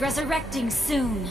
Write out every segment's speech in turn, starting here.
Resurrecting soon.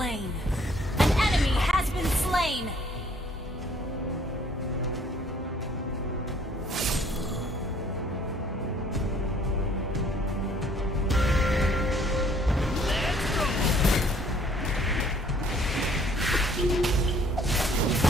Slain. An enemy has been slain.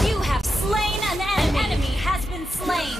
You have slain an enemy. An enemy has been slain.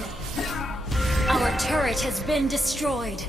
Our turret has been destroyed.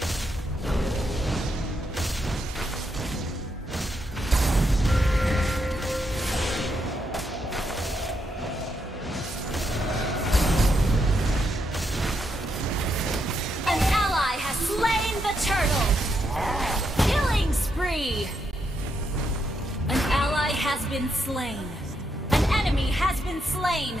Slain.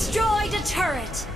Destroyed a turret!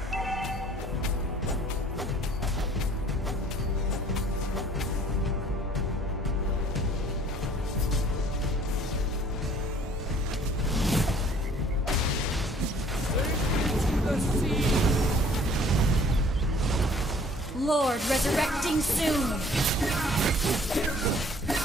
Lord resurrecting soon!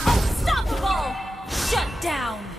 Unstoppable! Shut down!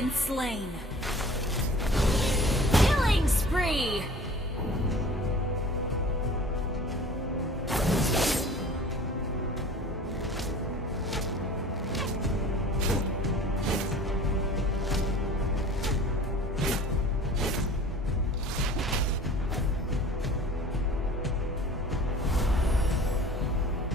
Been slain.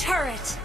Turret!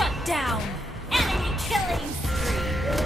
Shut down! Enemy killing spree!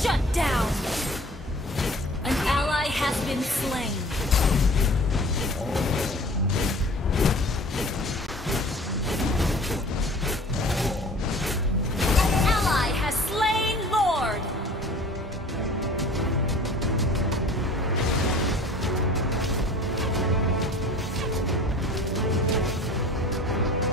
Shut down! An ally has been slain.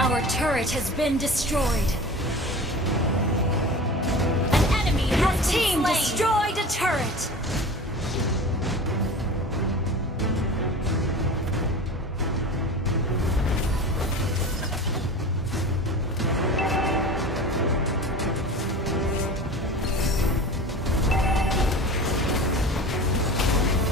Our turret has been destroyed. An enemy has team destroyed a turret.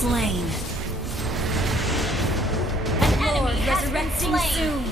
Slain! An enemy has been slain! soon!